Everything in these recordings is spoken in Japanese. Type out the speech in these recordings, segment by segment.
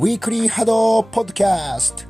ウィークリー波動ポッドキャスト。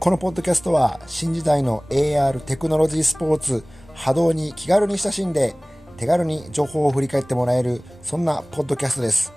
このポッドキャストは新時代の AR テクノロジースポーツ波動に気軽に親しんで手軽に情報を振り返ってもらえるそんなポッドキャストです。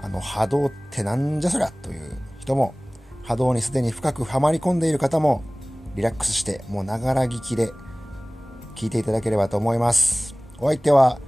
あの波動ってなんじゃそりゃという人も波動にすでに深くはまり込んでいる方もリラックスしてもうながら聞きで聞いていただければと思います。お相手は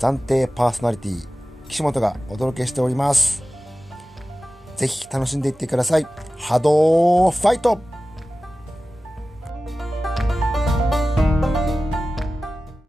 暫定パーソナリティ岸本がお届けしております。ぜひ楽しんでいってください。波動ファイト。